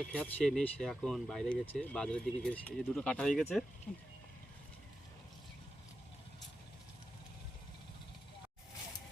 যার খ্যাত, সে নেই, সে এখন বাইরে গেছে, বাজারের দিকে গেছে। এই যে দুটো কাটা হয়ে গেছে।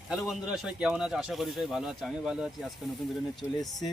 হ্যালো বন্ধুরা, সবাই কেমন আছে? আশা করি সবাই ভালো আছে, আমিও ভালো আছি। আজকে নতুন ভিডিও চলে এসেছি।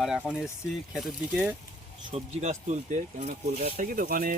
আর এখন এসেছি ক্ষেতের দিকে সবজি গাছ তুলতে। কেননা কলকাতা থেকে তো ওখানে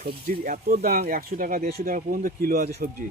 সবজির এত দাম, একশো টাকা, দেড়শো টাকা পর্যন্ত কিলো আছে সবজি।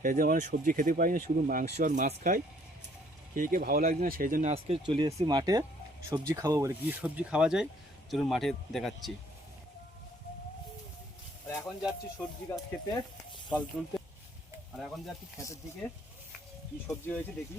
সেই জন্য মানে সবজি খেতে পারি না শুধু মাংস আর মাছ খাই। খেয়ে খেয়ে ভালো লাগছে না, সেই জন্য আজকে চলে এসেছি মাঠে। সবজি খাব বলে। কী সবজি খাওয়া যায়? চলুন মাঠে দেখাচ্ছি। আর এখন যাচ্ছি সবজি গাছ খেতে, ফল তুলতে। আর এখন যাচ্ছি খেতের দিকে, কী সবজি হয়েছে দেখি।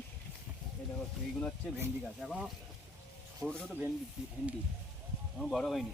এই দেখো, এইগুলো হচ্ছে ভেন্ডি গাছ। এখন ছোটো ছোটো ভেন্ডি ভেন্ডি, এখন বড় হয়নি।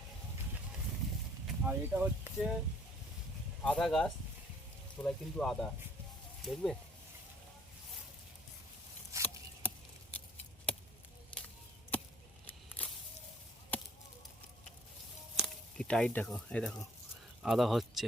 আর এটা হচ্ছে আদা গাছ তোলাই কিন্তু আদা দেখবে? কি টাইট দেখো, এই দেখো, আদা হচ্ছে।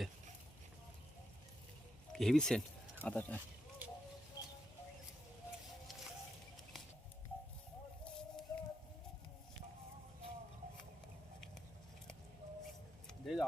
হেভি সেন্ট আদাটা।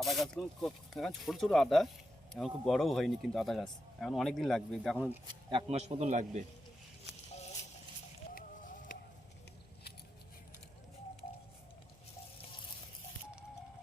আদা গাছগুলো এখন ছোটো ছোটো আদা, এখন খুব বড়ও হয়নি কিন্তু আদা গাছ। এখন অনেক দিন লাগবে এখন এক মাস মতন লাগবে।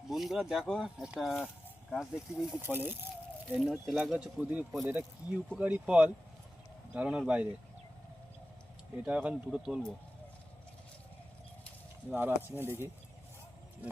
বন্ধুরা, দেখো, একটা গাছ দেখতে পেয়েছি ফলে। এর নাম তেলা গাছ প্রদীপ ফল। এটা কি উপকারী ফল? ধারণার বাইরে। এটা এখন দুটো তুলবো। আরও আছে না দেখি।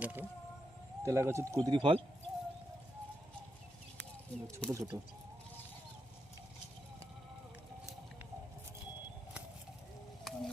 দেখো তেলা গাছ কুদরি ফল। ছোট ছোট। সামনে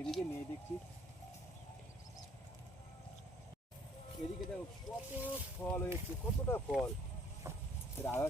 এদিকে নেই দেখছি। এদিকে দেখো কত ফল হয়েছে, কতটা ফল। আগা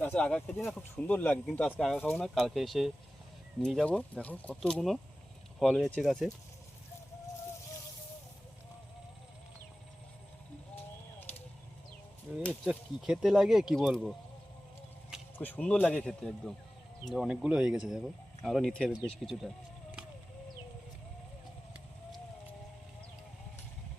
গাছের আগা খেতে না খুব সুন্দর লাগে, কিন্তু আজকে আগা খাব না, কালকে এসে নিয়ে যাব। দেখো কতগুলো ফল হয়েছে গাছে। কি খেতে লাগে, কি বলব? খুব সুন্দর লাগে খেতে একদম। অনেকগুলো হয়ে গেছে, দেখো। আরও নিতে হবে বেশ কিছুটা।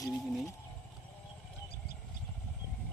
এদিকে নেই।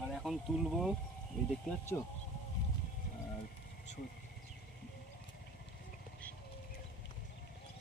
আর এখন তুলবো, এই দেখতে পাচ্ছ? আর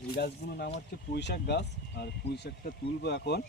এই গাছগুলোর নাম হচ্ছে পুঁইশাক গাছ, আর পুঁইশাকটা তুলবো এখন।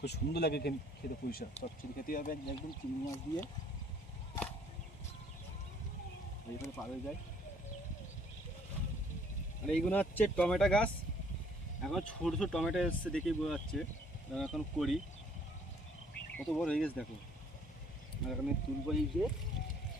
খুব সুন্দর লাগে খেতে পুঁইশাক। চচ্চড়ি খেতে হবে এক- একদম চিংড়ি মাছ দিয়ে। এইখানে হয়ে যায়। আর এইগুলো হচ্ছে টমেটো গাছ। এখন ছোট ছোট টমেটো এসছে দেখেই বোঝা যাচ্ছে। তারা এখন করি। কত বড় হয়ে গেছে দেখো। আর আমি তুলবো এই যে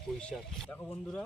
পুঁইশাক। দেখো বন্ধুরা,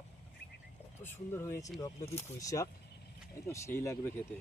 কত সুন্দর হয়েছে লকলকি পুঁইশাক। একদম সেই লাগবে খেতে।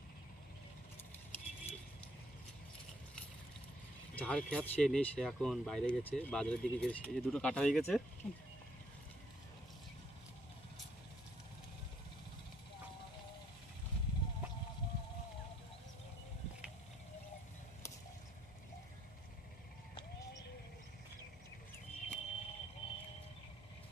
যার খেত সে নেই, সে এখন বাইরে গেছে, বাজারের দিকে গেছে। এই যে দুটো কাটা হয়ে গেছে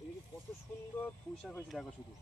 এদিকে কত সুন্দর পুঁইশাক হয়েছে, দেখো শুধু।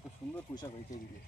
খুব সুন্দর পুঁইশাক হয়েছে এদিকে।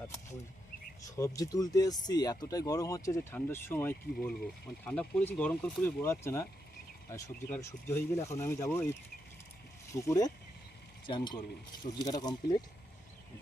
আর সবজি তুলতে এসেছি, এতটাই গরম হচ্ছে যে ঠান্ডার সময় কি বলব? মানে ঠান্ডা পড়েছি, গরম কাল পড়ে বোঝাচ্ছে না। আর সবজি কাটা সবজি হয়ে গেলে এখন আমি যাব এই পুকুরে চান করব। সবজি কাটা কমপ্লিট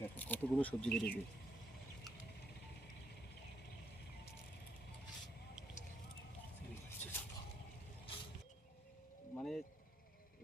দেখো কতগুলো সবজি কেটেছে মানে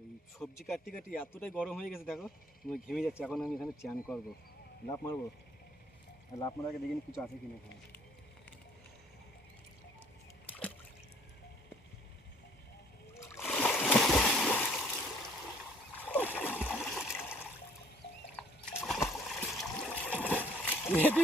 ওই সবজি কাটতে কাটতে এতটাই গরম হয়ে গেছে, দেখো। ঘেমে যাচ্ছে, এখন আমি এখানে চান করব। লাভ মারবো? আর লাভ মারার আগে দেখিনি কিছু আছে কিনা এখানে।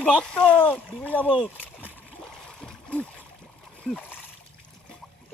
গর্ত ডুবে যাব।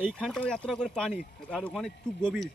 এইখানটাও এতটা করে পানি, আর ওখানে খুব গভীর।